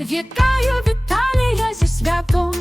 Вітаю, Віталія зі святом,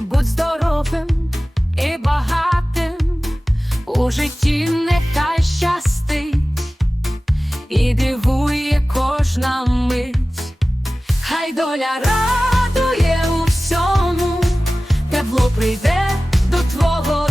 будь здоровим і багатим, у житті нехай щастить. І дивує кожна мить, хай доля радує у всьому, тепло прийде до твого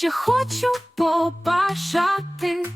ще хочу побажати,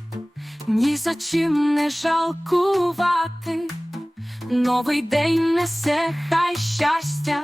ні за чим не жалкувати. Новий день несе хай щастя,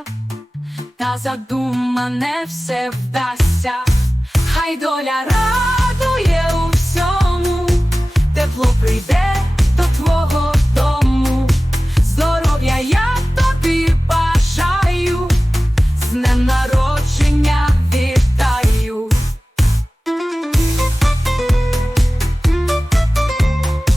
та задумане все вдасться, хай доля